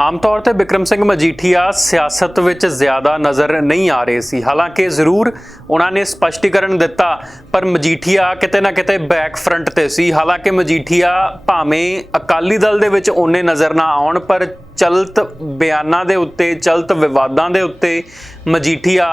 ਆਮ ਤੌਰ ਤੇ ਵਿਕਰਮ ਸਿੰਘ ਮਜੀਠੀਆ ਸਿਆਸਤ ਵਿੱਚ ਜ਼ਿਆਦਾ ਨਜ਼ਰ ਨਹੀਂ ਆ ਰਹੇ ਸੀ। ਹਾਲਾਂਕਿ ਜ਼ਰੂਰ ਉਹਨਾਂ ਨੇ ਸਪਸ਼ਟੀਕਰਨ ਦਿੱਤਾ, ਪਰ ਮਜੀਠੀਆ ਕਿਤੇ ਨਾ ਕਿਤੇ ਬੈਕ ਫਰੰਟ ਤੇ ਸੀ। ਹਾਲਾਂਕਿ ਮਜੀਠੀਆ ਭਾਵੇਂ ਅਕਾਲੀ ਦਲ ਦੇ ਵਿੱਚ ਉਹਨੇ ਨਜ਼ਰ ਨਾ ਆਉਣ, ਪਰ ਚਲਤ ਬਿਆਨਾਂ ਦੇ ਉੱਤੇ, ਚਲਤ ਵਿਵਾਦਾਂ ਦੇ ਉੱਤੇ ਮਜੀਠੀਆ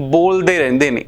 ਬੋਲਦੇ ਰਹਿੰਦੇ ਨੇ,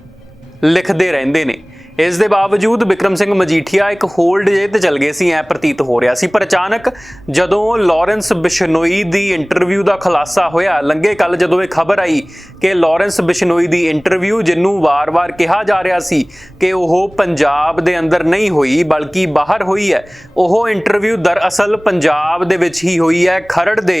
ਲਿਖਦੇ ਰਹਿੰਦੇ ਨੇ। ਇਸ ਦੇ ਬਾਵਜੂਦ ਵਿਕਰਮ ਸਿੰਘ ਮਜੀਠੀਆ ਇੱਕ ਹੋਲਡ ਜੇ ਤੇ ਚੱਲ ਗਏ ਸੀ, ਐ ਪ੍ਰਤੀਤ ਹੋ ਰਿਹਾ ਸੀ। ਪਰ ਅਚਾਨਕ ਜਦੋਂ ਲਾਰੈਂਸ ਬਿਸ਼ਨੋਈ ਦੀ ਇੰਟਰਵਿਊ ਦਾ ਖੁਲਾਸਾ ਹੋਇਆ ਲੰਗੇ ਕੱਲ ਜਦੋਂ ਇਹ ਖਬਰ ਆਈ ਕਿ ਲਾਰੈਂਸ ਬਿਸ਼ਨੋਈ ਦੀ ਇੰਟਰਵਿਊ ਜਿੰਨੂੰ ਵਾਰ-ਵਾਰ ਕਿਹਾ ਜਾ ਰਿਹਾ ਸੀ ਕਿ ਉਹ ਪੰਜਾਬ ਦੇ ਅੰਦਰ ਨਹੀਂ ਹੋਈ, ਬਲਕਿ ਬਾਹਰ ਹੋਈ ਹੈ, ਉਹ ਇੰਟਰਵਿਊ ਦਰਅਸਲ ਪੰਜਾਬ ਦੇ ਵਿੱਚ ਹੀ ਹੋਈ ਹੈ। ਖਰੜ ਦੇ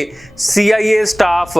CIA ਸਟਾਫ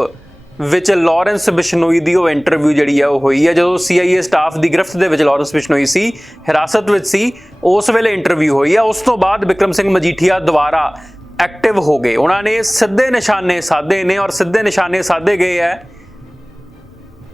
ਵਿੱਚ ਲਾਰੈਂਸ ਬਿਸ਼ਨੋਈ ਦੀ ਉਹ ਇੰਟਰਵਿਊ ਜਿਹੜੀ ਹੈ ਉਹ ਹੋਈ ਹੈ ਜਦੋਂ CIA ਸਟਾਫ ਦੀ ਗ੍ਰਿਫਤ ਦੇ ਵਿੱਚ ਲਾਰੈਂਸ ਬਿਸ਼ਨੋਈ ਸੀ, ਹਿਰਾਸਤ ਵਿੱਚ ਸੀ, ਉਸ ਵੇਲੇ ਇੰਟਰਵਿਊ ਹੋਈ ਹੈ ਉਸ ਤੋਂ ਬਾਅਦ ਵਿਕਰਮ ਸਿੰਘ ਮਜੀਠੀਆ ਦੁਬਾਰਾ ਐਕਟਿਵ ਹੋ ਗਏ। ਉਹਨਾਂ ਨੇ ਸਿੱਧੇ ਨਿਸ਼ਾਨੇ ਸਾਧੇ ਨੇ ਔਰ ਸਿੱਧੇ ਨਿਸ਼ਾਨੇ ਸਾਧੇ ਗਏ ਹੈ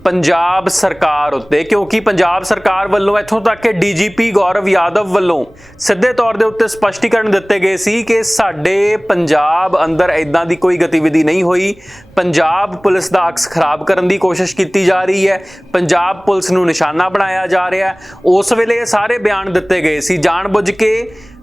ਪੰਜਾਬ ਸਰਕਾਰ ਉੱਤੇ, ਕਿਉਂਕਿ ਪੰਜਾਬ ਸਰਕਾਰ ਵੱਲੋਂ ਇੱਥੋਂ ਤੱਕ ਕਿ ਡੀਜੀਪੀ ਗੌਰਵ ਯਾਦਵ ਵੱਲੋਂ ਸਿੱਧੇ ਤੌਰ ਦੇ ਉੱਤੇ ਸਪਸ਼ਟੀਕਰਨ ਦਿੱਤੇ ਗਏ ਸੀ ਕਿ ਸਾਡੇ ਪੰਜਾਬ ਅੰਦਰ ਇਦਾਂ ਦੀ ਕੋਈ ਗਤੀਵਿਧੀ ਨਹੀਂ ਹੋਈ। ਪੰਜਾਬ ਪੁਲਿਸ ਦਾ ਅਕਸ ਖਰਾਬ ਕਰਨ ਦੀ ਕੋਸ਼ਿਸ਼ ਕੀਤੀ ਜਾ ਰਹੀ ਹੈ। ਪੰਜਾਬ ਪੁਲਿਸ ਨੂੰ ਨਿਸ਼ਾਨਾ ਬਣਾਇਆ ਜਾ ਰਿਹਾ ਉਸ ਵੇਲੇ ਇਹ ਸਾਰੇ ਬਿਆਨ ਦਿੱਤੇ ਗਏ ਸੀ। ਜਾਣਬੁੱਝ ਕੇ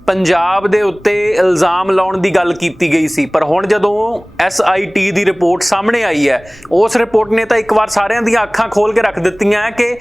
ਪੰਜਾਬ ਦੇ ਉੱਤੇ ਇਲਜ਼ਾਮ ਲਾਉਣ ਦੀ ਗੱਲ ਕੀਤੀ ਗਈ ਸੀ, ਪਰ ਹੁਣ ਜਦੋਂ SIT ਦੀ ਰਿਪੋਰਟ ਸਾਹਮਣੇ ਆਈ ਹੈ, ਉਸ ਰਿਪੋਰਟ ਨੇ ਤਾਂ ਇੱਕ ਵਾਰ ਸਾਰਿਆਂ ਦੀਆਂ ਅੱਖਾਂ ਖੋਲ ਕੇ ਰੱਖ ਦਿੱਤੀਆਂ ਕਿ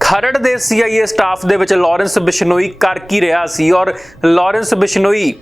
ਖਰੜ ਦੇ CIA ਸਟਾਫ ਦੇ ਵਿੱਚ ਲਾਰੈਂਸ ਬਿਸ਼ਨੋਈ ਕਰ ਕੀ ਰਿਹਾ ਸੀ ਔਰ ਲਾਰੈਂਸ ਬਿਸ਼ਨੋਈ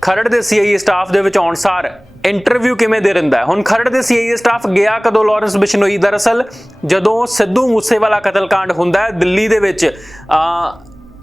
ਖਰੜ ਦੇ CIA ਸਟਾਫ ਦੇ ਵਿੱਚ ਆਉਣ ਸਾਰ ਇੰਟਰਵਿਊ ਕਿਵੇਂ ਦੇ ਰਹਿੰਦਾ ਹੁਣ ਖਰੜ ਦੇ CIA ਸਟਾਫ ਗਿਆ ਕਦੋਂ ਲਾਰੈਂਸ ਬਿਸ਼ਨੋਈ? ਦਰਅਸਲ ਜਦੋਂ ਸਿੱਧੂ ਮੂਸੇਵਾਲਾ ਕਤਲकांड ਹੁੰਦਾ ਹੈ, ਦਿੱਲੀ ਦੇ ਵਿੱਚ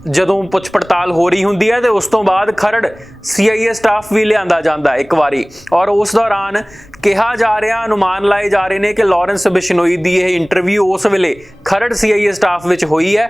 ਜਦੋਂ ਪੁੱਛ ਪੜਤਾਲ ਹੋ ਰਹੀ ਹੁੰਦੀ ਹੈ ਤੇ ਉਸ ਤੋਂ ਬਾਅਦ ਖਰੜ CIA ਸਟਾਫ ਵੀ ਲਿਆਂਦਾ ਜਾਂਦਾ ਇੱਕ ਵਾਰੀ। ਔਰ ਉਸ ਦੌਰਾਨ ਕਿਹਾ ਜਾ ਰਿਹਾ, ਅਨੁਮਾਨ ਲਾਏ ਜਾ ਰਹੇ ਨੇ ਕਿ ਲਾਰੈਂਸ ਬਿਸ਼ਨੋਈ ਦੀ ਇਹ ਇੰਟਰਵਿਊ ਉਸ ਵੇਲੇ ਖਰੜ CIA ਸਟਾਫ ਵਿੱਚ ਹੋਈ ਹੈ।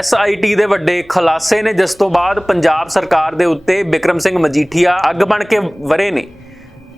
SIT ਦੇ ਵੱਡੇ ਖੁਲਾਸੇ ਨੇ, ਜਿਸ ਤੋਂ ਬਾਅਦ ਪੰਜਾਬ ਸਰਕਾਰ ਦੇ ਉੱਤੇ ਵਿਕਰਮ ਸਿੰਘ ਮਜੀਠੀਆ ਅੱਗ ਬਣ ਕੇ ਵਰੇ ਨੇ।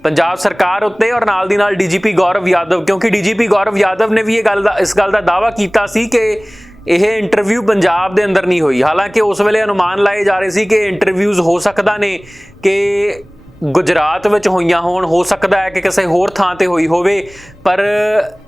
ਪੰਜਾਬ ਸਰਕਾਰ ਉੱਤੇ ਔਰ ਨਾਲ ਦੀ ਨਾਲ ਡੀਜੀਪੀ ਗੌਰਵ ਯਾਦਵ, ਕਿਉਂਕਿ ਡੀਜੀਪੀ ਗੌਰਵ ਯਾਦਵ ਨੇ ਵੀ ਇਹ ਗੱਲ ਦਾ, ਇਸ ਗੱਲ ਦਾ ਦਾਅਵਾ ਕੀਤਾ ਸੀ ਕਿ ਇਹ ਇੰਟਰਵਿਊ ਪੰਜਾਬ ਦੇ ਅੰਦਰ ਨਹੀਂ ਹੋਈ। ਹਾਲਾਂਕਿ ਉਸ ਵੇਲੇ ਅਨੁਮਾਨ ਲਾਏ ਜਾ ਰਹੇ ਸੀ ਕਿ ਇੰਟਰਵਿਊਜ਼ ਹੋ ਸਕਦਾ ਨੇ, ਕਿ ਗੁਜਰਾਤ ਵਿੱਚ ਹੋਈਆਂ ਹੋਣ। ਹੋ ਸਕਦਾ ਹੈ ਕਿ ਕਿਸੇ ਹੋਰ ਥਾਂ ਤੇ ਹੋਈ ਹੋਵੇ, ਪਰ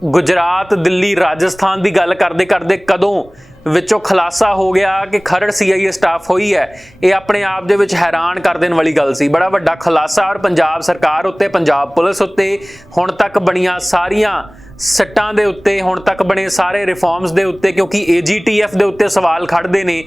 ਗੁਜਰਾਤ, ਦਿੱਲੀ, ਰਾਜਸਥਾਨ ਦੀ ਗੱਲ ਕਰਦੇ ਕਰਦੇ ਕਦੋਂ ਵਿੱਚੋਂ ਖੁਲਾਸਾ ਹੋ ਗਿਆ ਕਿ ਖਰੜ CIA ਸਟਾਫ ਹੋਈ ਹੈ, ਇਹ ਆਪਣੇ ਆਪ ਦੇ ਵਿੱਚ ਹੈਰਾਨ ਕਰ ਦੇਣ ਵਾਲੀ ਗੱਲ ਸੀ। ਬੜਾ ਵੱਡਾ ਖੁਲਾਸਾ ਔਰ ਪੰਜਾਬ ਸਰਕਾਰ ਉੱਤੇ, ਪੰਜਾਬ ਪੁਲਿਸ ਉੱਤੇ ਹੁਣ ਤੱਕ ਬਣੀਆਂ ਸਾਰੀਆਂ ਸੱਟਾਂ ਦੇ ਉੱਤੇ ਹੁਣ ਤੱਕ ਬਣੇ ਸਾਰੇ ਰਿਫਾਰਮਸ ਦੇ ਉੱਤੇ, ਕਿਉਂਕਿ AGTF ਦੇ ਉੱਤੇ ਸਵਾਲ ਖੜਦੇ ਨੇ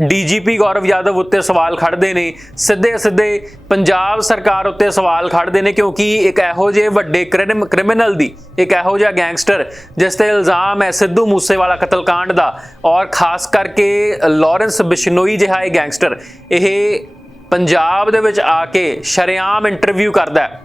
ਡੀਜੀਪੀ ਗੌਰਵ ਯਾਦਵ ਉੱਤੇ ਸਵਾਲ ਖੜਦੇ ਨੇ ਸਿੱਧੇ ਸਿੱਧੇ ਪੰਜਾਬ ਸਰਕਾਰ ਉੱਤੇ ਸਵਾਲ ਖੜਦੇ ਨੇ, ਕਿਉਂਕਿ ਇੱਕ ਇਹੋ ਜਿਹੇ ਵੱਡੇ ਕ੍ਰਿਮੀਨਲ ਦੀ, ਇੱਕ ਇਹੋ ਜਿਹਾ ਗੈਂਗਸਟਰ, ਜਿਸ ਤੇ ਇਲਜ਼ਾਮ ਹੈ ਸਿੱਧੂ ਮੂਸੇਵਾਲਾ ਕਤਲकांड ਦਾ, ਔਰ ਖਾਸ ਕਰਕੇ ਲਾਰੈਂਸ ਬਿਸ਼ਨੋਈ ਜਿਹਾ ਇਹ ਗੈਂਗਸਟਰ, ਇਹ ਪੰਜਾਬ ਦੇ ਵਿੱਚ ਆ ਕੇ ਸ਼ਰੇਆਮ ਇੰਟਰਵਿਊ ਕਰਦਾ ਹੈ।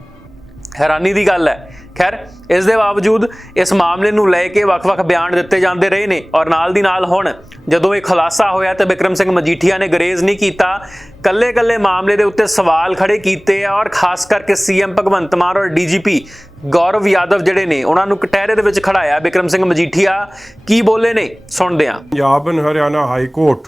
ਹੈਰਾਨੀ ਦੀ ਗੱਲ ਹੈ। ਖੈਰ, ਇਸ ਦੇ ਬਾਵਜੂਦ ਇਸ ਮਾਮਲੇ ਨੂੰ ਲੈ ਕੇ ਵੱਖ-ਵੱਖ ਬਿਆਨ ਦਿੱਤੇ ਜਾਂਦੇ ਰਹੇ ਨੇ ਔਰ ਨਾਲ ਦੀ ਨਾਲ ਹੁਣ ਜਦੋਂ ਇਹ ਖੁਲਾਸਾ ਹੋਇਆ ਤੇ ਵਿਕਰਮ ਸਿੰਘ ਮਜੀਠੀਆ ਨੇ ਗਰੇਜ਼ ਨਹੀਂ ਕੀਤਾ, ਕੱਲੇ-ਕੱਲੇ ਮਾਮਲੇ ਦੇ ਉੱਤੇ ਸਵਾਲ ਖੜੇ ਕੀਤੇ ਔਰ ਖਾਸ ਕਰਕੇ ਸੀਐਮ ਭਗਵੰਤ ਮਾਨ ਔਰ ਡੀਜੀਪੀ ਗੌਰਵ ਯਾਦਵ ਜਿਹੜੇ ਨੇ, ਉਹਨਾਂ ਨੂੰ ਕਟਹਿਰੇ ਦੇ ਵਿੱਚ ਖੜਾਇਆ ਵਿਕਰਮ ਸਿੰਘ ਮਜੀਠੀਆ। ਕੀ ਬੋਲੇ ਨੇ? ਸੁਣਦੇ ਆ Punjab and Haryana high court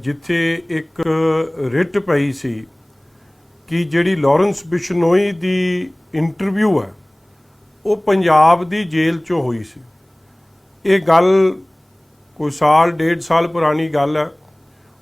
ਜਿੱਥੇ ਇੱਕ ਰਿਟ ਪਈ ਸੀ ਕਿ ਜਿਹੜੀ ਲਾਰੈਂਸ ਬਿਸ਼ਨੋਈ ਦੀ ਇੰਟਰਵਿਊ ਹੈ, ਉਹ ਪੰਜਾਬ ਦੀ ਜੇਲ੍ਹ 'ਚੋਂ ਹੋਈ ਸੀ। ਇਹ ਗੱਲ ਕੋਈ ਸਾਲ, ਡੇਢ ਸਾਲ ਪੁਰਾਣੀ ਗੱਲ ਹੈ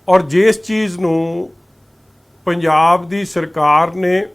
ਔਰ ਜਿਸ ਚੀਜ਼ ਨੂੰ ਪੰਜਾਬ ਦੀ ਸਰਕਾਰ ਨੇ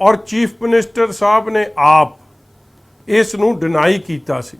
ਔਰ ਚੀਫ ਮਿਨਿਸਟਰ ਸਾਹਿਬ ਨੇ ਆਪ ਇਸ ਨੂੰ ਡਿਨਾਈ ਕੀਤਾ ਸੀ।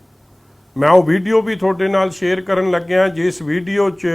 ਮੈਂ ਉਹ ਵੀਡੀਓ ਵੀ ਤੁਹਾਡੇ ਨਾਲ ਸ਼ੇਅਰ ਕਰਨ ਲੱਗਿਆ, ਜਿਸ ਵੀਡੀਓ 'ਚ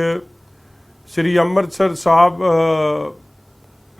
ਸ੍ਰੀ ਅੰਮ੍ਰਿਤਸਰ ਸਾਹਿਬ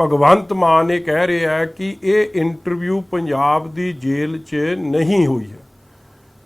ਭਗਵੰਤ ਮਾਨ ਇਹ ਕਹਿ ਰਿਹਾ ਹੈ ਕਿ ਇਹ ਇੰਟਰਵਿਊ ਪੰਜਾਬ ਦੀ ਜੇਲ੍ਹ 'ਚ ਨਹੀਂ ਹੋਈ ਹੈ।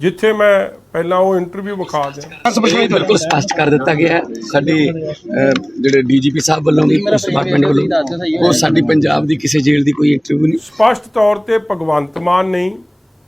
ਜਿੱਥੇ ਮੈਂ ਪਹਿਲਾਂ ਉਹ ਇੰਟਰਵਿਊ ਵਿਖਾ ਦਿਆਂ। ਬਿਲਕੁਲ ਸਪਸ਼ਟ ਕਰ ਦਿੱਤਾ ਗਿਆ ਸਾਡੀ ਜਿਹੜੇ ਡੀਜੀਪੀ ਸਾਹਿਬ ਵੱਲੋਂ ਵੀ ਪੁਲਿਸ ਡਿਪਾਰਟਮੈਂਟ ਵੱਲੋਂ ਉਹ ਸਾਡੀ ਪੰਜਾਬ ਦੀ ਕਿਸੇ ਜੇਲ੍ਹ ਦੀ ਕੋਈ ਇੰਟਰਵਿਊ ਨਹੀਂ। ਸਪਸ਼ਟ ਤੌਰ ਤੇ ਭਗਵੰਤ ਮਾਨ ਨਹੀਂ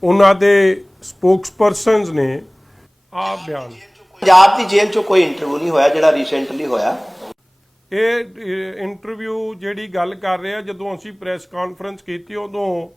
ਉਹਨਾਂ ਦੇ ਸਪੋਕਸਪਰਸਨਸ ਨੇ ਆ ਬਿਆਨ। ਪੰਜਾਬ ਦੀ ਜੇਲ੍ਹ ਚੋਂ ਕੋਈ ਇੰਟਰਵਿਊ ਨਹੀਂ ਹੋਇਆ ਜਿਹੜਾ ਰੀਸੈਂਟਲੀ ਹੋਇਆ। ਇਹ ਇੰਟਰਵਿਊ ਜਿਹੜੀ ਗੱਲ ਕਰ ਰਿਹਾ ਜਦੋਂ ਅਸੀਂ ਪ੍ਰੈਸ ਕਾਨਫਰੰਸ ਕੀਤੀ, ਉਦੋਂ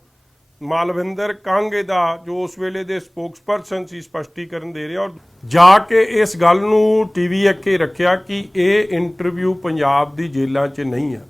ਮਾਲਵਿੰਦਰ ਕਾਂਗੇ ਦਾ, ਜੋ ਉਸ ਵੇਲੇ ਦੇ ਸਪੋਕਸਪਰਸਨ ਸੀ, ਸਪਸ਼ਟੀਕਰਨ ਦੇ ਰਿਹਾ। ਔਰ ਜਾ ਕੇ ਇਸ ਗੱਲ ਨੂੰ ਟੀਵੀ ਅੱਗੇ ਰੱਖਿਆ ਕਿ ਇਹ ਇੰਟਰਵਿਊ ਪੰਜਾਬ ਦੀ ਜੇਲ੍ਹਾਂ 'ਚ ਨਹੀਂ ਹੈ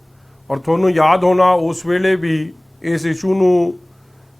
ਔਰ ਤੁਹਾਨੂੰ ਯਾਦ ਹੋਣਾ, ਉਸ ਵੇਲੇ ਵੀ ਇਸ ਇਸ਼ੂ ਨੂੰ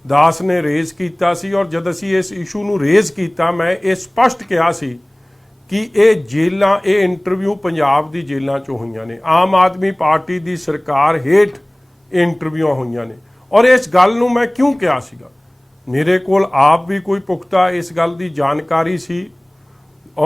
ਦਾਸ ਨੇ ਰੇਜ਼ ਕੀਤਾ ਸੀ। ਔਰ ਜਦ ਅਸੀਂ ਇਸ ਇਸ਼ੂ ਨੂੰ ਰੇਜ਼ ਕੀਤਾ, ਮੈਂ ਇਹ ਸਪਸ਼ਟ ਕਿਹਾ ਸੀ ਕਿ ਇਹ ਜੇਲਾਂ ਇਹ ਇੰਟਰਵਿਊ ਪੰਜਾਬ ਦੀ ਜੇਲਾਂ 'ਚੋਂ ਹੋਈਆਂ ਨੇ। ਆਮ ਆਦਮੀ ਪਾਰਟੀ ਦੀ ਸਰਕਾਰ ਹੇਠ ਇਹ ਇੰਟਰਵਿਊਆਂ ਹੋਈਆਂ ਨੇ। ਔਰ ਇਸ ਗੱਲ ਨੂੰ ਮੈਂ ਕਿਉਂ ਕਿਹਾ ਸੀਗਾ? ਮੇਰੇ ਕੋਲ ਆਪ ਵੀ ਕੋਈ ਪੁਖਤਾ ਇਸ ਗੱਲ ਦੀ ਜਾਣਕਾਰੀ ਸੀ।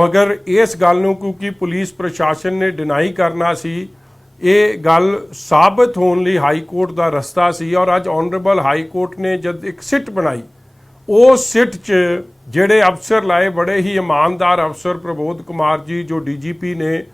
ਅਗਰ ਇਸ ਗੱਲ ਨੂੰ ਕਿਉਂਕਿ ਪੁਲਿਸ ਪ੍ਰਸ਼ਾਸਨ ਨੇ ਡਿਨਾਈ ਕਰਨਾ ਸੀ, ਇਹ ਗੱਲ ਸਾਬਤ ਹੋਣ ਲਈ ਹਾਈ ਕੋਰਟ ਦਾ ਰਸਤਾ ਸੀ। ਔਰ ਅੱਜ ਆਨਰੇਬਲ ਹਾਈ ਕੋਰਟ ਨੇ ਜਦ ਇੱਕ ਸਿੱਟ ਬਣਾਈ ਉਹ ਸਿੱਟ 'ਚ ਜਿਹੜੇ ਅਫਸਰ ਲਾਏ, ਬੜੇ ਹੀ ਇਮਾਨਦਾਰ ਅਫਸਰ ਪ੍ਰਬੋਧ ਕੁਮਾਰ ਜੀ, ਜੋ ਡੀਜੀਪੀ ਨੇ,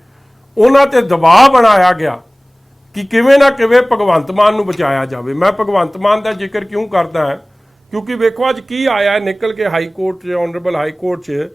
ਉਹਨਾਂ ਤੇ ਦਬਾਅ ਬਣਾਇਆ ਗਿਆ ਕਿ ਕਿਵੇਂ ਨਾ ਕਿਵੇਂ ਭਗਵੰਤ ਮਾਨ ਨੂੰ ਬਚਾਇਆ ਜਾਵੇ। ਮੈਂ ਭਗਵੰਤ ਮਾਨ ਦਾ ਜ਼ਿਕਰ ਕਿਉਂ ਕਰਦਾ ਹਾਂ? ਕਿਉਂਕਿ ਵੇਖੋ ਅੱਜ ਕੀ ਆਇਆ ਨਿਕਲ ਕੇ ਹਾਈ ਕੋਰਟ 'ਚ ਆਨਰੇਬਲ ਹਾਈ ਕੋਰਟ 'ਚ,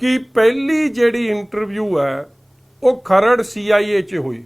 ਕਿ ਪਹਿਲੀ ਜਿਹੜੀ ਇੰਟਰਵਿਊ ਹੈ, ਉਹ ਖਰੜ ਸੀਆਈਏ 'ਚ ਹੋਈ।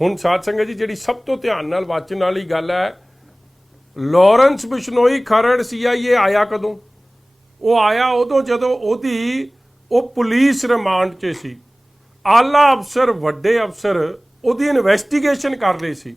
ਹੁਣ ਸਾਧ ਸੰਗਤ ਜੀ, ਜਿਹੜੀ ਸਭ ਤੋਂ ਧਿਆਨ ਨਾਲ ਵਾਚਣ ਵਾਲੀ ਗੱਲ ਹੈ ਲਾਰੈਂਸ ਬਿਸ਼ਨੋਈ ਖਰੜ ਸੀਆਈਏ ਆਇਆ ਕਦੋਂ? ਉਹ ਆਇਆ ਉਦੋਂ ਜਦੋਂ ਉਹਦੀ, ਉਹ ਪੁਲਿਸ ਰਿਮਾਂਡ 'ਚ ਸੀ। ਆਲਾ ਅਫਸਰ, ਵੱਡੇ ਅਫਸਰ, ਉਹਦੀ ਇਨਵੈਸਟੀਗੇਸ਼ਨ ਕਰ ਰਹੇ ਸੀ।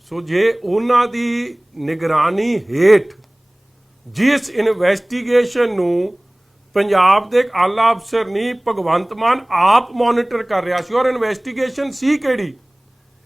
ਸੋ ਜੇ ਉਹਨਾਂ ਦੀ ਨਿਗਰਾਨੀ ਹੇਠ ਜਿਸ ਇਨਵੈਸਟੀਗੇਸ਼ਨ ਨੂੰ ਪੰਜਾਬ ਦੇ ਇੱਕ ਆਲਾ ਅਫਸਰ ਨਹੀਂ ਭਗਵੰਤ ਮਾਨ ਆਪ ਮੋਨੀਟਰ ਕਰ ਰਿਹਾ ਸੀ ਔਰ ਇਨਵੈਸਟੀਗੇਸ਼ਨ ਸੀ ਕਿਹੜੀ?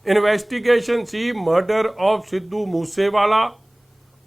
ਇਨਵੈਸਟੀਗੇਸ਼ਨ ਸੀ ਮਰਡਰ ਆਫ ਸਿੱਧੂ ਮੂਸੇਵਾਲਾ।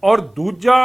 ਔਰ ਦੂਜਾ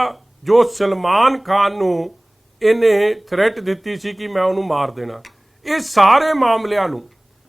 ਜੋ ਸਲਮਾਨ ਖਾਨ ਨੂੰ ਇਹਨੇ ਥ੍ਰੈਟ ਦਿੱਤੀ ਸੀ ਕਿ ਮੈਂ ਉਹਨੂੰ ਮਾਰ ਦੇਣਾ, ਇਹ ਸਾਰੇ ਮਾਮਲਿਆਂ ਨੂੰ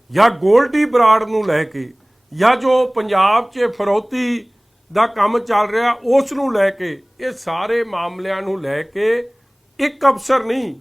ਜਾਂ ਗੋਲਡੀ ਬਰਾੜ ਨੂੰ ਲੈ ਕੇ ਜਾਂ ਜੋ ਪੰਜਾਬ 'ਚ ਫਰੋਤੀ ਦਾ ਕੰਮ ਚੱਲ ਰਿਹਾ, ਉਸ ਨੂੰ ਲੈ ਕੇ, ਇਹ ਸਾਰੇ ਮਾਮਲਿਆਂ ਨੂੰ ਲੈ ਕੇ ਇੱਕ ਅਫਸਰ ਨਹੀਂ,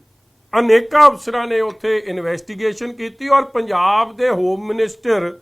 ਅਨੇਕਾਂ ਅਫਸਰਾਂ ਨੇ ਉੱਥੇ ਇਨਵੈਸਟੀਗੇਸ਼ਨ ਕੀਤੀ ਔਰ ਪੰਜਾਬ ਦੇ ਹੋਮ ਮਿਨਿਸਟਰ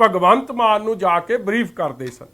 ਭਗਵੰਤ ਮਾਨ ਨੂੰ ਜਾ ਕੇ ਬਰੀਫ ਕਰਦੇ ਸਨ।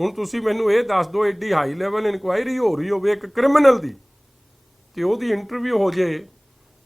ਹੁਣ ਤੁਸੀਂ ਮੈਨੂੰ ਇਹ ਦੱਸ ਦਿਓ ਐਡੀ ਹਾਈ ਲੈਵਲ ਇਨਕੁਆਇਰੀ ਹੋ ਰਹੀ ਹੋਵੇ ਇੱਕ ਕ੍ਰਿਮੀਨਲ ਦੀ, ਤੇ ਉਹਦੀ ਇੰਟਰਵਿਊ ਹੋ ਜੇ,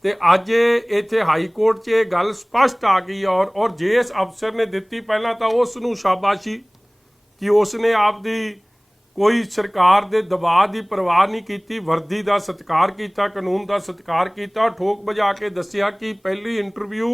ਤੇ ਅੱਜ ਇੱਥੇ ਹਾਈ ਕੋਰਟ 'ਚ ਇਹ ਗੱਲ ਸਪਸ਼ਟ ਆ ਗਈ ਔਰ ਔਰ ਜੇ ਇਸ ਅਫਸਰ ਨੇ ਦਿੱਤੀ ਪਹਿਲਾਂ ਤਾਂ ਉਸ ਨੂੰ ਸ਼ਾਬਾਸ਼ੀ ਕਿ ਉਸ ਨੇ ਆਪਦੀ ਕੋਈ ਸਰਕਾਰ ਦੇ ਦਬਾਅ ਦੀ ਪਰਵਾਹ ਨਹੀਂ ਕੀਤੀ, ਵਰਦੀ ਦਾ ਸਤਿਕਾਰ ਕੀਤਾ, ਕਾਨੂੰਨ ਦਾ ਸਤਿਕਾਰ ਕੀਤਾ, ਠੋਕ ਵਜਾ ਕੇ ਦੱਸਿਆ ਕਿ ਪਹਿਲੀ ਇੰਟਰਵਿਊ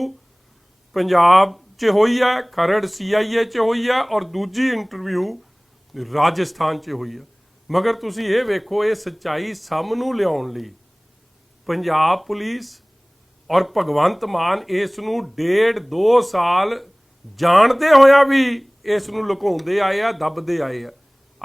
ਪੰਜਾਬ 'ਚ ਹੋਈ ਹੈ, ਖਰੜ ਸੀਆਈਏ 'ਚ ਹੋਈ ਹੈ, ਔਰ ਦੂਜੀ ਇੰਟਰਵਿਊ ਰਾਜਸਥਾਨ 'ਚ ਹੋਈ ਆ। ਮਗਰ ਤੁਸੀਂ ਇਹ ਵੇਖੋ, ਇਹ ਸੱਚਾਈ ਸਾਹਮਣੇ ਲਿਆਉਣ ਲਈ ਪੰਜਾਬ ਪੁਲਿਸ ਔਰ ਭਗਵੰਤ ਮਾਨ ਇਸ ਨੂੰ ਡੇਢ 2 ਸਾਲ ਜਾਣਦੇ ਹੋਇਆ ਵੀ ਇਸ ਨੂੰ ਲੁਕਾਉਂਦੇ ਆਏ ਆ, ਦੱਬਦੇ ਆਏ ਆ।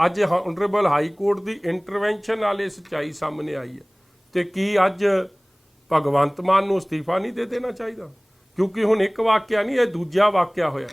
ਅੱਜ ਆਨਰੇਬਲ ਹਾਈ ਕੋਰਟ ਦੀ ਇੰਟਰਵੈਂਸ਼ਨ ਨਾਲ ਇਹ ਸੱਚਾਈ ਸਾਹਮਣੇ ਆਈ ਹੈ ਤੇ ਕੀ ਅੱਜ ਭਗਵੰਤ ਮਾਨ ਨੂੰ ਅਸਤੀਫਾ ਨਹੀਂ ਦੇ ਦੇਣਾ ਚਾਹੀਦਾ? ਕਿਉਂਕਿ ਹੁਣ ਇੱਕ ਵਾਕਿਆ ਨਹੀਂ, ਇਹ ਦੂਜਾ ਵਾਕਿਆ ਹੋਇਆ।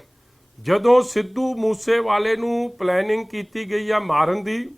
ਜਦੋਂ ਸਿੱਧੂ ਮੂਸੇਵਾਲੇ ਨੂੰ ਪਲੈਨਿੰਗ ਕੀਤੀ ਗਈ ਆ ਮਾਰਨ ਦੀ,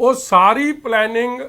ਉਹ ਸਾਰੀ ਪਲੈਨਿੰਗ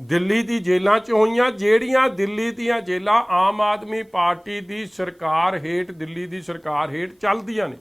ਦਿੱਲੀ ਦੀ ਜੇਲ੍ਹਾਂ 'ਚ ਹੋਈਆਂ, ਜਿਹੜੀਆਂ ਦਿੱਲੀ ਦੀਆਂ ਜੇਲ੍ਹਾਂ ਆਮ ਆਦਮੀ ਪਾਰਟੀ ਦੀ ਸਰਕਾਰ ਹੇਠ, ਦਿੱਲੀ ਦੀ ਸਰਕਾਰ ਹੇਠ ਚੱਲਦੀਆਂ ਨੇ।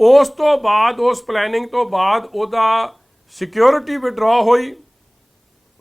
ਉਸ ਤੋਂ ਬਾਅਦ, ਉਸ ਪਲੈਨਿੰਗ ਤੋਂ ਬਾਅਦ ਉਹਦਾ ਸਿਕਿਉਰਿਟੀ ਵਿਡਰਾ ਹੋਈ।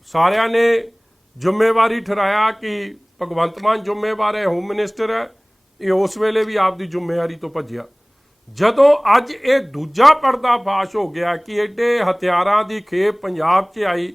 ਸਾਰਿਆਂ ਨੇ ਜ਼ਿੰਮੇਵਾਰੀ ਠਹਿਰਾਇਆ ਕਿ ਭਗਵੰਤ ਮਾਨ ਜ਼ਿੰਮੇਵਾਰ ਹੈ ਹੋਮ ਮਿਨਿਸਟਰ ਹੈ। ਇਹ ਉਸ ਵੇਲੇ ਵੀ ਆਪਦੀ ਜ਼ਿੰਮੇਵਾਰੀ ਤੋਂ ਭੱਜਿਆ। ਜਦੋਂ ਅੱਜ ਇਹ ਦੂਜਾ ਪਰਦਾ ਫਾਸ਼ ਹੋ ਗਿਆ ਕਿ ਐਡੇ ਹਥਿਆਰਾਂ ਦੀ ਖੇਪ ਪੰਜਾਬ 'ਚ ਆਈ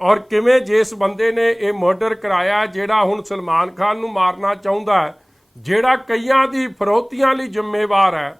ਔਰ ਕਿਵੇਂ ਜਿਸ ਬੰਦੇ ਨੇ ਇਹ ਮਰਡਰ ਕਰਾਇਆ ਜਿਹੜਾ ਹੁਣ ਸਲਮਾਨ ਖਾਨ ਨੂੰ ਮਾਰਨਾ ਚਾਹੁੰਦਾ ਹੈ, ਜਿਹੜਾ ਕਈਆਂ ਦੀ ਫਰੋਤੀਆਂ ਲਈ ਜ਼ਿੰਮੇਵਾਰ ਹੈ,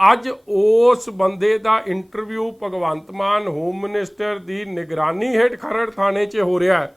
ਅੱਜ ਉਸ ਬੰਦੇ ਦਾ interview Bhagwant Mann home minister ਦੀ ਨਿਗਰਾਨੀ ਹੇਠ ਖਰੜ ਥਾਣੇ 'ਚ ਹੋ ਰਿਹਾ ਹੈ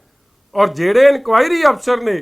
ਔਰ ਜਿਹੜੇ ਇਨਕੁਆਇਰੀ ਅਫਸਰ ਨੇ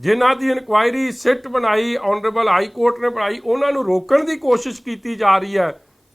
ਜਿਨ੍ਹਾਂ ਦੀ ਇਨਕੁਆਇਰੀ ਸਿੱਟ ਬਣਾਈ ਆਨਰੇਬਲ ਹਾਈ ਕੋਰਟ ਨੇ ਬਣਾਈ, ਉਹਨਾਂ ਨੂੰ ਰੋਕਣ ਦੀ ਕੋਸ਼ਿਸ਼ ਕੀਤੀ ਜਾ ਰਹੀ ਹੈ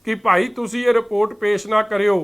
ਕਿ ਭਾਈ ਤੁਸੀਂ ਇਹ ਰਿਪੋਰਟ ਪੇਸ਼ ਨਾ ਕਰਿਓ।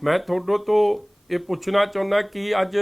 ਮੈਂ ਤੁਹਾਡੇ ਤੋਂ ਇਹ ਪੁੱਛਣਾ ਚਾਹੁੰਦਾ ਕਿ ਅੱਜ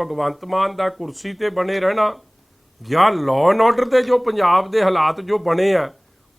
ਭਗਵੰਤ ਮਾਨ ਦਾ ਕੁਰਸੀ ਤੇ ਬਣੇ ਰਹਿਣਾ ਜਾਂ ਲਾਅ ਐਂਡ ਆਰਡਰ ਦੇ ਜੋ ਪੰਜਾਬ ਦੇ ਹਾਲਾਤ ਜੋ ਬਣੇ ਆ,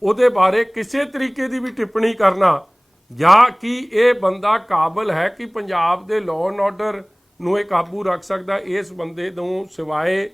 ਉਹਦੇ ਬਾਰੇ ਕਿਸੇ ਤਰੀਕੇ ਦੀ ਵੀ ਟਿੱਪਣੀ ਕਰਨਾ ਜਾਂ ਕਿ ਇਹ ਬੰਦਾ ਕਾਬਲ ਹੈ ਕਿ ਪੰਜਾਬ ਦੇ ਲਾਅ ਐਂਡ ਆਰਡਰ ਨੂੰ ਇਹ ਕਾਬੂ ਰੱਖ ਸਕਦਾ, ਇਸ ਬੰਦੇ ਨੂੰ ਸਿਵਾਏ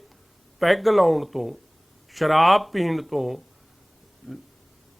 ਪੈਗ ਲਾਉਣ ਤੋਂ, ਸ਼ਰਾਬ ਪੀਣ ਤੋਂ,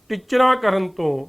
ਟਿਚਰਾਂ ਕਰਨ ਤੋਂ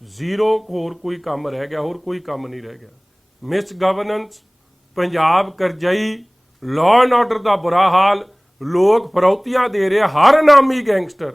ਜ਼ੀਰੋ ਹੋਰ ਕੋਈ ਕੰਮ ਰਹਿ ਗਿਆ, ਹੋਰ ਕੋਈ ਕੰਮ ਨਹੀਂ ਰਹਿ ਗਿਆ। ਮਿਸ ਗਵਰਨੈਂਸ ਪੰਜਾਬ ਕਰਜਈ ਲਾਅ ਐਂਡ ਆਰਡਰ ਦਾ ਬੁਰਾ ਹਾਲ, ਲੋਕ ਫਰੌਤੀਆਂ ਦੇ ਰਹੇ, ਹਰ ਨਾਮੀ ਗੈਂਗਸਟਰ,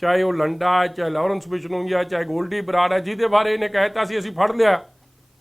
ਚਾਹੇ ਉਹ ਲੰਡਾ ਹੈ, ਚਾਹੇ ਲਾਰੈਂਸ ਬਿਸ਼ਨੋਈ ਚਾਹੇ ਗੋਲਡੀ ਬਰਾੜ ਹੈ, ਜਿਹਦੇ ਬਾਰੇ ਇਹਨੇ ਕਹਿਤਾ ਸੀ, ਅਸੀਂ ਫੜ ਲਿਆ।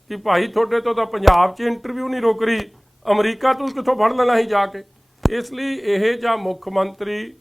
ਕਿ ਭਾਈ ਤੁਹਾਡੇ ਤੋਂ ਤਾਂ ਪੰਜਾਬ 'ਚ ਇੰਟਰਵਿਊ ਨਹੀਂ ਰੋਕ ਰਹੀ, ਅਮਰੀਕਾ ਤੋਂ ਕਿੱਥੋਂ ਫੜ ਲੈਣਾ ਸੀ ਜਾ ਕੇ? ਇਸ ਲਈ ਇਹ ਜਾਂ ਮੁੱਖ ਮੰਤਰੀ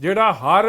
ਜਿਹੜਾ ਹਰ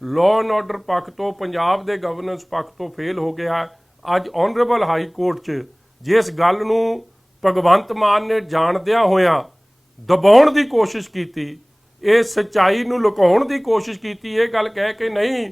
ਲਾਅ ਐਂਡ ਆਰਡਰ ਪੱਖ ਤੋਂ, ਪੰਜਾਬ ਦੇ ਗਵਰਨੈਂਸ ਪੱਖ ਤੋਂ ਫੇਲ ਹੋ ਗਿਆ, ਅੱਜ ਆਨਰੇਬਲ ਹਾਈ ਕੋਰਟ 'ਚ ਜਿਸ ਗੱਲ ਨੂੰ ਭਗਵੰਤ ਮਾਨ ਨੇ ਜਾਣਦਿਆਂ ਹੋਇਆਂ ਦਬਾਉਣ ਦੀ ਕੋਸ਼ਿਸ਼ ਕੀਤੀ, ਇਹ ਸਚਾਈ ਨੂੰ ਲੁਕਾਉਣ ਦੀ ਕੋਸ਼ਿਸ਼ ਕੀਤੀ, ਇਹ ਗੱਲ ਕਹਿ ਕੇ ਨਹੀਂ,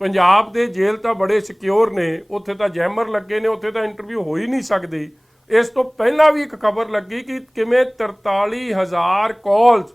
ਪੰਜਾਬ ਦੇ ਜੇਲ੍ਹ ਤਾਂ ਬੜੇ ਸਿਕਿਉਰ ਨੇ, ਉੱਥੇ ਤਾਂ ਜੈਮਰ ਲੱਗੇ ਨੇ, ਉੱਥੇ ਤਾਂ ਇੰਟਰਵਿਊ ਹੋ ਹੀ ਨਹੀਂ ਸਕਦੀ। ਇਸ ਤੋਂ ਪਹਿਲਾਂ ਵੀ ਇੱਕ ਖਬਰ ਲੱਗੀ ਕਿ ਕਿਵੇਂ 43000 ਕਾਲਸ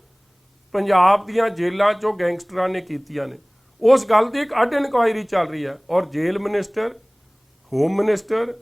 ਪੰਜਾਬ ਦੀਆਂ ਜੇਲ੍ਹਾਂ 'ਚੋਂ ਗੈਂਗਸਟਰਾਂ ਨੇ ਕੀਤੀਆਂ ਨੇ। ਉਸ ਗੱਲ ਦੀ ਇੱਕ ਅੱਡ ਇਨਕੁਆਇਰੀ ਚੱਲ ਰਹੀ ਹੈ। ਔਰ ਜੇਲ੍ਹ ਮਿਨਿਸਟਰ, ਹੋਮ ਮਿਨਿਸਟਰ,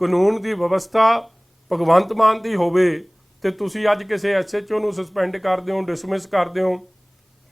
ਕਾਨੂੰਨ ਦੀ ਵਿਵਸਥਾ, ਭਗਵੰਤ ਮਾਨ ਦੀ ਹੋਵੇ ਤੇ ਤੁਸੀਂ ਅੱਜ ਕਿਸੇ ਐਸਐਚਓ ਨੂੰ ਸਸਪੈਂਡ ਕਰਦੇ ਹੋ ਡਿਸਮਿਸ ਕਰਦੇ ਹੋ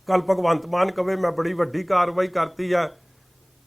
ਕੱਲ ਭਗਵੰਤ ਮਾਨ ਕਵੇ, ਮੈਂ ਬੜੀ ਵੱਡੀ ਕਾਰਵਾਈ ਕਰਤੀ ਆ।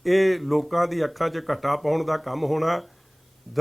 ਇਹ ਲੋਕਾਂ ਦੀ ਅੱਖਾਂ 'ਚ ਘੱਟਾ ਪਾਉਣ ਦਾ ਕੰਮ ਹੋਣਾ। ਦ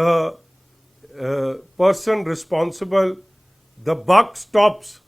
ਪਰਸਨ ਰਿਸਪੌਂਸਿਬਲ ਦ ਬਕ ਸਟਾਪਸ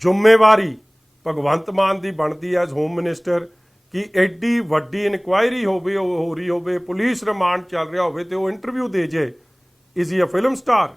ਜ਼ਿੰਮੇਵਾਰੀ ਭਗਵੰਤ ਮਾਨ ਦੀ ਬਣਦੀ ਐ ਐਜ਼ ਹੋਮ ਮਿਨਿਸਟਰ ਕਿ ਐਡੀ ਵੱਡੀ ਇਨਕੁਆਇਰੀ ਹੋਵੇ ਉਹ ਹੋ ਰਹੀ ਹੋਵੇ ਪੁਲਿਸ ਰਿਮਾਂਡ ਚੱਲ ਰਿਹਾ ਹੋਵੇ ਤੇ ਉਹ ਇੰਟਰਵਿਊ ਦੇ ਜੇ। Is he a film star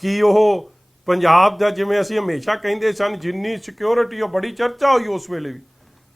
ਕੀ ਉਹ ਪੰਜਾਬ ਦਾ ਜਿਵੇਂ ਅਸੀਂ ਹਮੇਸ਼ਾ ਕਹਿੰਦੇ ਸਨ ਜਿੰਨੀ ਸਿਕਿਉਰਿਟੀ ਉਹ ਬੜੀ ਚਰਚਾ ਹੋਈ ਉਸ ਵੇਲੇ ਵੀ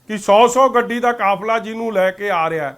ਕਿ 100-100 ਗੱਡੀ ਦਾ ਕਾਫਲਾ ਜਿਹਨੂੰ ਲੈ ਕੇ ਆ ਰਿਹਾ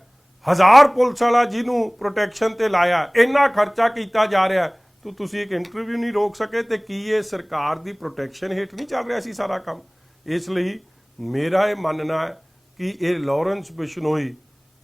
ਹਜ਼ਾਰ ਪੁਲਿਸ ਵਾਲਾ ਜਿਹਨੂੰ ਪ੍ਰੋਟੈਕਸ਼ਨ ਤੇ ਲਾਇਆ ਇੰਨਾ ਖਰਚਾ ਕੀਤਾ ਜਾ ਰਿਹਾ ਹੈ, ਤੋ ਤੁਸੀਂ ਇੱਕ ਇੰਟਰਵਿਊ ਨਹੀਂ ਰੋਕ ਸਕੇ ਤੇ ਕੀ ਇਹ ਸਰਕਾਰ ਦੀ ਪ੍ਰੋਟੈਕਸ਼ਨ ਹੇਠ ਨਹੀਂ ਚੱਲ ਰਿਹਾ ਸੀ ਸਾਰਾ ਕੰਮ? ਇਸ ਲਈ ਮੇਰਾ ਇਹ ਮੰਨਣਾ ਹੈ ਕਿ ਇਹ ਲਾਰੈਂਸ ਬਿਸ਼ਨੋਈ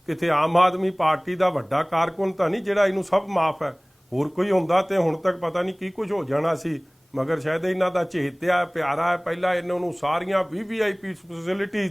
ਕਿਤੇ ਆਮ ਆਦਮੀ ਪਾਰਟੀ ਦਾ ਵੱਡਾ ਕਾਰਕੁਨ ਤਾਂ ਨਹੀਂ, ਜਿਹੜਾ ਇਹਨੂੰ ਸਭ ਮਾਫ ਹੈ। ਹੋਰ ਕੋਈ ਹੁੰਦਾ ਤੇ ਹੁਣ ਤੱਕ ਪਤਾ ਨਹੀਂ ਕੀ ਕੁਝ ਹੋ ਜਾਣਾ ਸੀ। ਮਗਰ ਸ਼ਾਇਦ ਇਹਨਾਂ ਦਾ ਚੇਤਿਆ ਪਿਆਰਾ ਹੈ। ਪਹਿਲਾਂ ਇਹਨਾਂ ਨੂੰ ਸਾਰੀਆਂ ਵੀਵੀਆਈਪੀ ਫੈਸਿਲਿਟੀਆਂ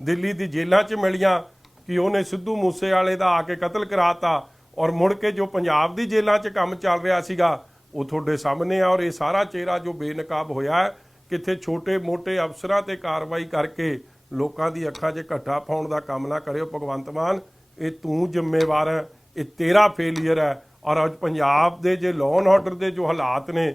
ਦਿੱਲੀ ਦੀ ਜੇਲ੍ਹਾਂ 'ਚ ਮਿਲੀਆਂ ਕਿ ਉਹਨੇ ਸਿੱਧੂ ਮੂਸੇ ਵਾਲੇ ਦਾ ਆ ਕੇ ਕਤਲ ਕਰਾਤਾ ਔਰ ਮੁੜ ਕੇ ਜੋ ਪੰਜਾਬ ਦੀ ਜੇਲ੍ਹਾਂ 'ਚ ਕੰਮ ਚੱਲ ਰਿਹਾ ਸੀਗਾ, ਉਹ ਤੁਹਾਡੇ ਸਾਹਮਣੇ ਆ ਔਰ ਇਹ ਸਾਰਾ ਚਿਹਰਾ ਜੋ ਬੇਨਕਾਬ ਹੋਇਆ ਹੈ ਕਿੱਥੇ ਛੋਟੇ-ਮੋਟੇ ਅਫਸਰਾਂ ਤੇ ਕਾਰਵਾਈ ਕਰਕੇ ਲੋਕਾਂ ਦੀ ਅੱਖਾਂ 'ਚ ਘੱਟਾ ਪਾਉਣ ਦਾ ਕੰਮ ਨਾ ਕਰਿਓ। ਭਗਵੰਤ ਮਾਨ, ਇਹ ਤੂੰ ਜ਼ਿੰਮੇਵਾਰ ਹੈ, ਇਹ ਤੇਰਾ ਫੇਲਿਅਰ ਹੈ ਔਰ ਅੱਜ ਪੰਜਾਬ ਦੇ ਜੇ ਲਾਅ ਐਂਡ ਆਰਡਰ ਦੇ ਜੋ ਹਾਲਾਤ ਨੇ,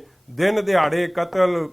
ਦਿਨ ਦਿਹਾੜੇ ਕਤਲ,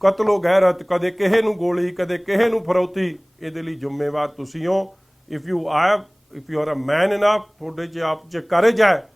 ਕਤਲੋ ਗੈਰਤ, ਕਦੇ ਕਿਸੇ ਨੂੰ ਗੋਲੀ, ਕਦੇ ਕਿਸੇ ਨੂੰ ਫਰੌਤੀ, ਇਹਦੇ ਲਈ ਜ਼ਿੰਮੇਵਾਰ ਤੁਸੀਂ ਹੋ। If you are if you are a man enough ਤੁਹਾਡੇ ਚ ਆਪ ਚ ਕਰੇਜ ਹੈ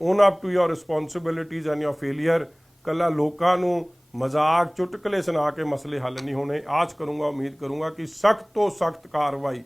own up to your responsibilities and your failure ਕੱਲਾ ਲੋਕਾਂ ਨੂੰ ਮਜ਼ਾਕ ਚੁਟਕਲੇ ਸੁਣਾ ਕੇ ਮਸਲੇ ਹੱਲ ਨਹੀਂ ਹੋਣੇ। ਆਸ ਕਰੂੰਗਾ, ਉਮੀਦ ਕਰੂੰਗਾ ਕਿ ਸਖਤ ਤੋਂ ਸਖਤ ਕਾਰਵਾਈ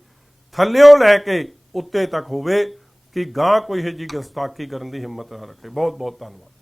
ਥੱਲਿਓਂ ਲੈ ਕੇ ਉੱਤੇ ਤੱਕ ਹੋਵੇ, ਕਿ ਗਾਂ ਕੋਈ ਇਹੋ ਜਿਹੀ ਗਸਤਾਖੀ ਕਰਨ ਦੀ ਹਿੰਮਤ ਨਾ ਰੱਖੇ। ਬਹੁਤ ਬਹੁਤ ਧੰਨਵਾਦ।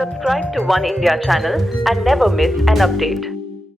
Subscribe to One India channel and never miss an update.